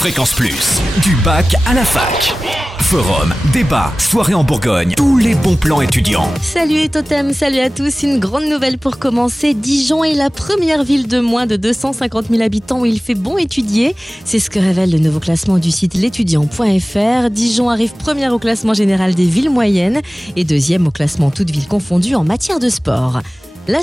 Fréquence Plus, du bac à la fac. Forum, débat, soirée en Bourgogne, tous les bons plans étudiants. Salut Totem, salut à tous. Une grande nouvelle pour commencer. Dijon est la première ville de moins de 250 000 habitants où il fait bon étudier. C'est ce que révèle le nouveau classement du site l'étudiant.fr. Dijon arrive première au classement général des villes moyennes et deuxième au classement toutes villes confondues en matière de sport. La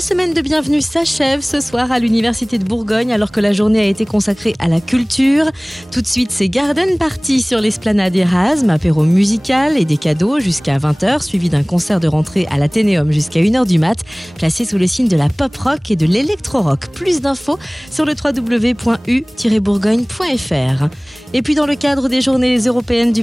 semaine de bienvenue s'achève ce soir à l'Université de Bourgogne alors que la journée a été consacrée à la culture. Tout de suite, c'est Garden Party sur l'esplanade Erasme, apéro musical et des cadeaux jusqu'à 20h, suivi d'un concert de rentrée à l'Athénéum jusqu'à 1h du mat, placé sous le signe de la pop rock et de l'électro-rock. Plus d'infos sur le www.u-bourgogne.fr. Et puis dans le cadre des journées européennes du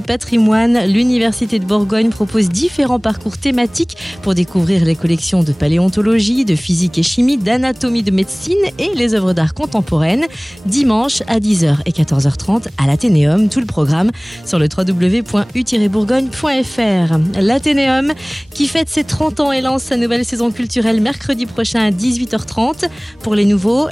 patrimoine, l'Université de Bourgogne propose différents parcours thématiques pour découvrir les collections de paléontologie, de physique et chimie, d'anatomie de médecine et les œuvres d'art contemporaines. Dimanche à 10h et 14h30 à l'Athénéum, tout le programme sur le www.u-bourgogne.fr. L'Athénéum qui fête ses 30 ans et lance sa nouvelle saison culturelle mercredi prochain à 18h30. Pour les nouveaux,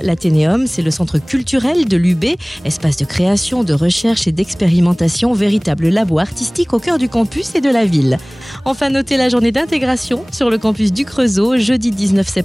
l'Athénéum, c'est le centre culturel de l'UB, espace de création, de recherche et d'expérimentation, véritable labo artistique au cœur du campus et de la ville. Enfin, notez la journée d'intégration sur le campus du Creusot, jeudi 19 septembre,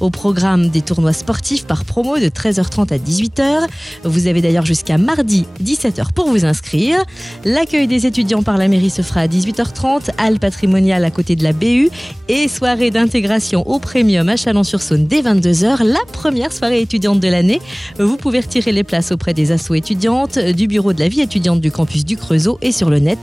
au programme des tournois sportifs par promo de 13h30 à 18h. Vous avez d'ailleurs jusqu'à mardi 17h pour vous inscrire. L'accueil des étudiants par la mairie se fera à 18h30, halle patrimoniale à côté de la BU et soirée d'intégration au Premium à Chalon-sur-Saône dès 22h, la première soirée étudiante de l'année. Vous pouvez retirer les places auprès des assos étudiantes, du bureau de la vie étudiante du campus du Creusot et sur le net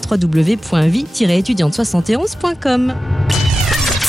www.vie-étudiante71.com.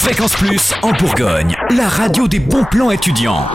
Fréquence Plus en Bourgogne, la radio des bons plans étudiants.